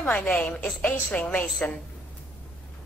my name is Aisling Mason.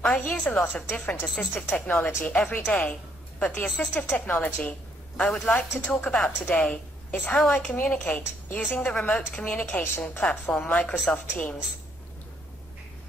I use a lot of different assistive technology every day, but the assistive technology I would like to talk about today is how I communicate using the remote communication platform Microsoft Teams.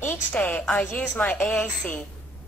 Each day I use my AAC,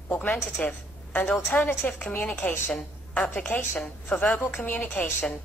augmentative, and alternative communication application for verbal communication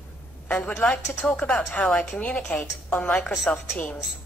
and would like to talk about how I communicate on Microsoft Teams.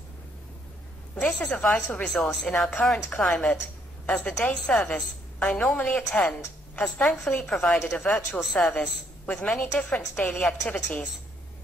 This is a vital resource in our current climate, as the day service I normally attend has thankfully provided a virtual service with many different daily activities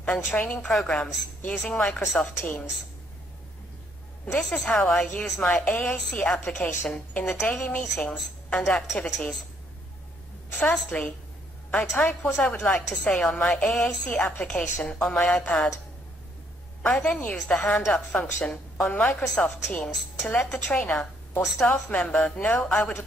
and training programs using Microsoft Teams. This is how I use my AAC application in the daily meetings and activities. Firstly, I type what I would like to say on my AAC application on my iPad. I then use the hand up function on Microsoft Teams to let the trainer or staff member know I would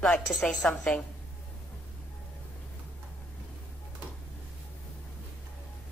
like to say something.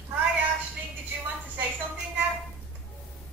Hi Aisling, did you want to say something now?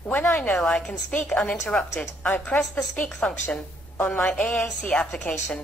When I know I can speak uninterrupted, I press the speak function on my AAC application.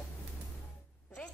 This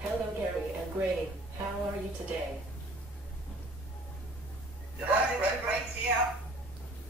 Hello, Gary and Gray. How are you today?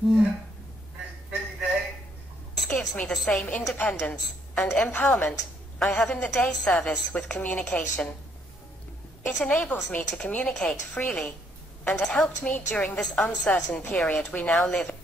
Yeah. Busy day. gives me the same independence and empowerment I have in the day service with communication. It enables me to communicate freely and has helped me during this uncertain period we now live in.